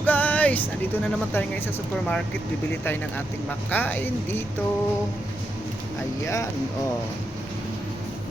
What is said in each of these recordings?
Hello guys! Nandito na naman tayo ngayon sa supermarket. Bibili tayo ng ating makain dito. Ayan, oh.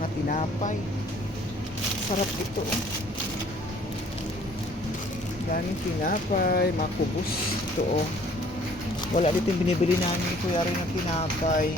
Mga tinapay. Sarap ito, oh. Daming tinapay, mga kubos. Ito, oh. Wala dito yung binibili namin. Kuya rin ng tinapay.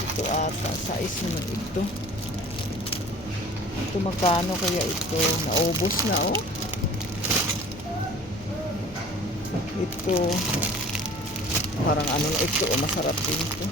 Ito ata, size naman ito. Ito magkano kaya ito? Naubos na, oh. Ito, parang ano na ito, oh, masarap din ito.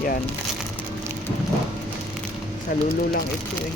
Yan. Sa lulo lang ito eh.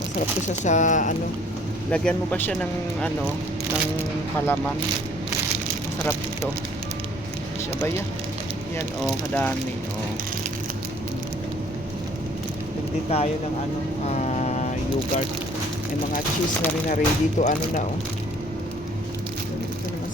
Masarap to siya sa ano, lagyan mo ba siya ng ano, ng palaman. Masarap ito. Siya ba yan? Yan oh, kadami oh. Hindi tayo ng ano, ah, yogurt. May mga cheese na rin na rin dito, ano na oh.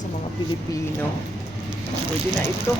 Sa mga Pilipino. Pwede na ito.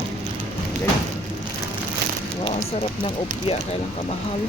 Wow, ang sarap ng opya. Kailan kamahal?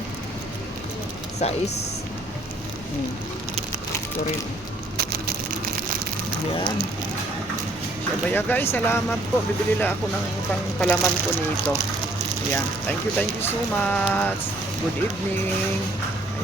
Sais. Hmm. Ito rin. Yan. Siyabaya guys, salamat po. Bibili lang ako ng pang palaman ko nito. Ayan. Thank you, thank you so much. Good evening.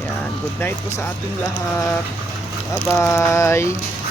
Ayan. Good night po sa ating lahat. Bye-bye.